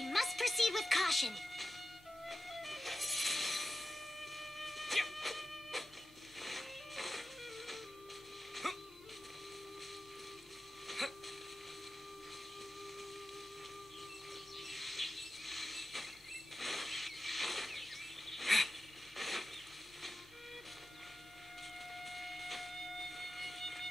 We must proceed with caution.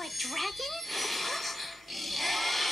like dragons? yeah!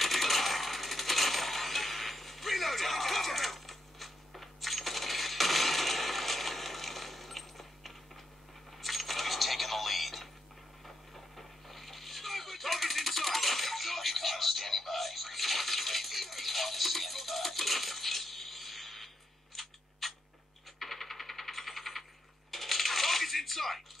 inside.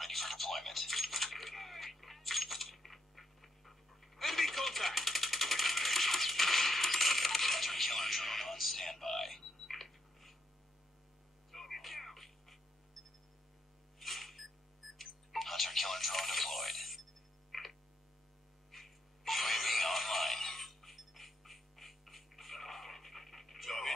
ready for deployment. Enemy contact! Hunter killer drone on standby.